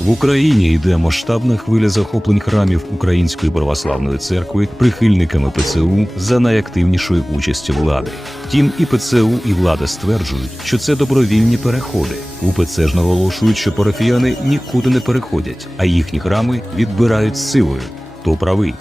В Україні йде масштабна хвиля захоплень храмів Української православної церкви прихильниками ПЦУ за найактивнішої участі влади. Втім, і ПЦУ, і влада стверджують, що це добровільні переходи. УПЦ ж наголошують, що парафіяни нікуди не переходять, а їхні храми відбирають силою. То правий.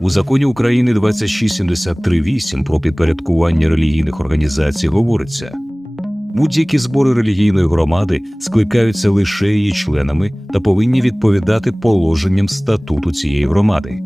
У законі України 2673.8 про підпорядкування релігійних організацій говориться. Будь-які збори релігійної громади скликаються лише її членами та повинні відповідати положенням статуту цієї громади.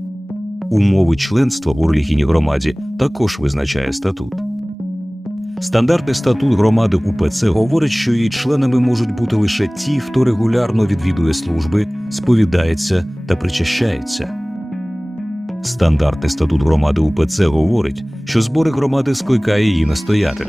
Умови членства у релігійній громаді також визначає статут. Стандартний статут громади УПЦ говорить, що її членами можуть бути лише ті, хто регулярно відвідує служби, сповідається та причащається. Стандартний статут громади УПЦ говорить, що збори громади скликає її настоятель.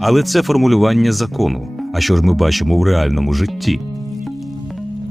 Але це формулювання закону. А що ж ми бачимо в реальному житті?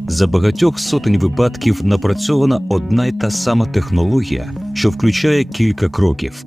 За багатьох сотень випадків напрацьована одна й та сама технологія, що включає кілька кроків.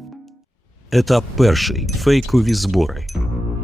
Етап перший фейкові збори.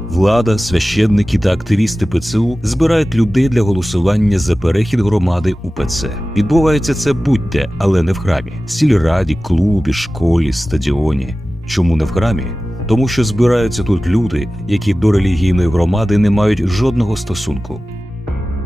Влада, священники та активісти ПЦУ збирають людей для голосування за перехід громади УПЦ. Відбувається це будь-де, але не в храмі, сільраді, клубі, школі, стадіоні. Чому не в храмі? Тому що збираються тут люди, які до релігійної громади не мають жодного стосунку.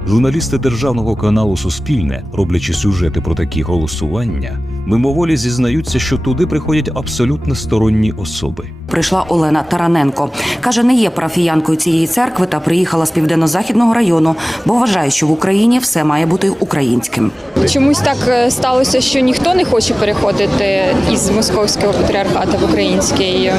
Журналісти державного каналу Суспільне, роблячи сюжети про такі голосування, мимоволі зізнаються, що туди приходять абсолютно сторонні особи. Прийшла Олена Тараненко. Каже, не є парафіянкою цієї церкви та приїхала з південно-західного району, бо вважає, що в Україні все має бути українським. Чомусь так е, сталося, що ніхто не хоче переходити із московського патріархату в український.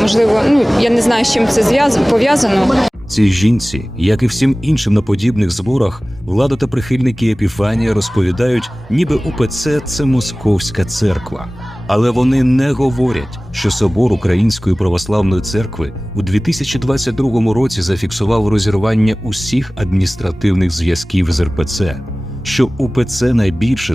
Можливо, ну я не знаю, з чим це пов'язано. Цій жінці, як і всім іншим на подібних зборах, влада та прихильники Епіфанія розповідають, ніби УПЦ це московська церква. Але вони не говорять, що собор Української православної церкви у 2022 році зафіксував розірвання усіх адміністративних зв'язків з РПЦ, що УПЦ найбільше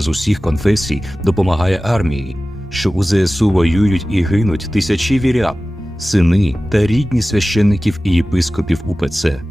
з усіх конфесій допомагає армії, що у ЗСУ воюють і гинуть тисячі вірян, сини та рідні священників і єпископів УПЦ.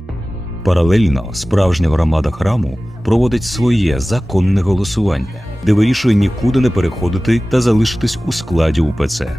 Паралельно справжня громада храму проводить своє законне голосування, де вирішує нікуди не переходити та залишитись у складі УПЦ.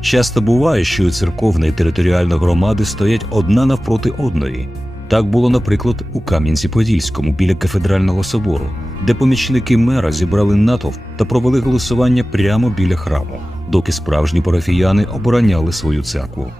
Часто буває, що церковна і територіальна громади стоять одна навпроти одної. Так було, наприклад, у Кам'янці-Подільському біля кафедрального собору, де помічники мера зібрали натовп та провели голосування прямо біля храму, доки справжні парафіяни обороняли свою церкву.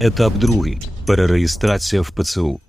Етап другий перереєстрація в ПЦУ.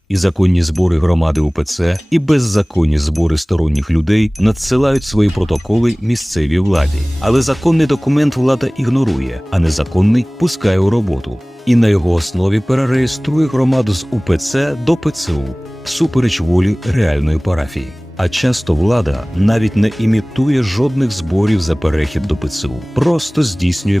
І законні збори громади УПЦ, і беззаконні збори сторонніх людей надсилають свої протоколи місцевій владі. Але законний документ влада ігнорує, а незаконний пускає у роботу. І на його основі перереєструє громаду з УПЦ до ПЦУ всупереч волі реальної парафії. А часто влада навіть не імітує жодних зборів за перехід до ПЦУ, просто здійснює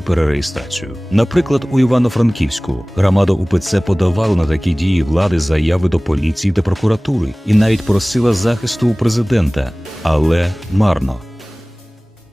перереєстрацію. Наприклад, у Івано-Франківську громада УПЦ подавала на такі дії влади заяви до поліції та прокуратури і навіть просила захисту у президента, але марно.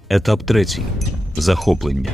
Етап третій захоплення.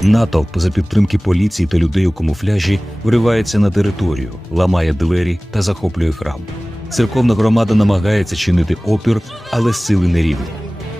Натовп за підтримки поліції та людей у камуфляжі вривається на територію, ламає двері та захоплює храм. Церковна громада намагається чинити опір, але сили не рівні.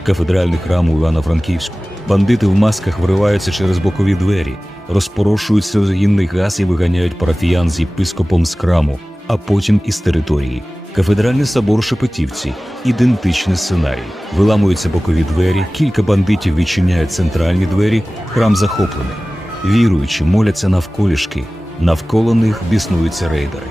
Кафедральний храм у Івано-Франківську. Бандити в масках вриваються через бокові двері, розпорошують сльозогінний газ і виганяють парафіян з єпископом з храму, а потім із території. Кафедральний собор Шепетівці ідентичний сценарій. Виламуються бокові двері, кілька бандитів відчиняють центральні двері, храм захоплений. Віруючі моляться навколішки, навколо них біснуються рейдери.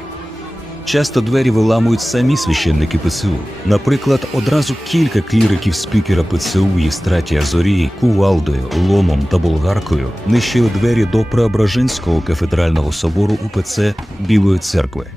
Часто двері виламують самі священники ПЦУ. Наприклад, одразу кілька кліриків спікера ПЦУ Єстратія Зорії, кувалдою, ломом та болгаркою нищили двері до Преображенського кафедрального собору УПЦ Білої церкви.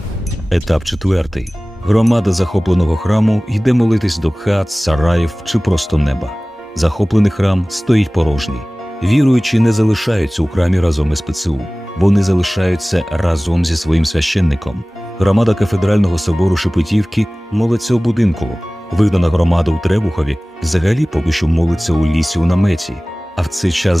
Етап четвертий. Громада захопленого храму йде молитись до хат, сараїв чи просто неба. Захоплений храм стоїть порожній. Віруючі не залишаються у храмі разом із ПЦУ. Вони залишаються разом зі своїм священником. Громада кафедрального собору Шепетівки молиться у будинку. Вигнана громада у Требухові взагалі поки що молиться у лісі у наметі. А в цей час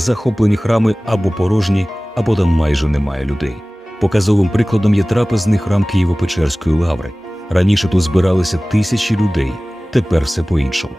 захоплені храми або порожні, або там майже немає людей. Показовим прикладом є трапезний храм Києво-Печерської лаври. Раніше тут збиралися тисячі людей, тепер все по-іншому.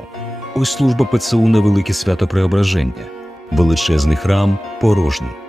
Ось служба ПЦУ на велике свято Преображення, величезний храм порожній.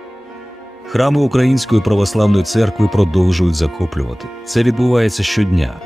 Храми Української православної церкви продовжують захоплювати. Це відбувається щодня.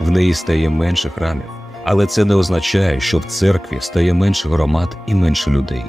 В неї стає менше храмів, але це не означає, що в церкві стає менше громад і менше людей.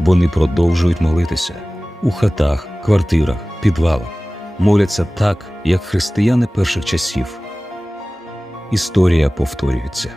Вони продовжують молитися у хатах, квартирах, підвалах. Моляться так, як християни перших часів. Історія повторюється.